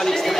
Analista.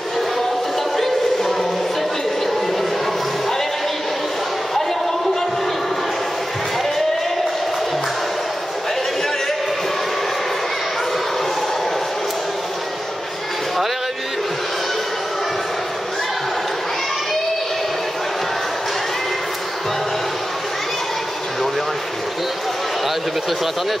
Ah, je le mettrai sur internet.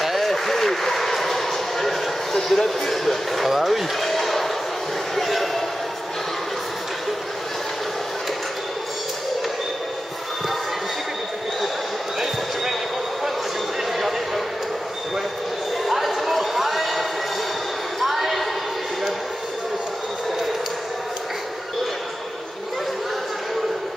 Eh, c'est de la pub. Ah bah oui.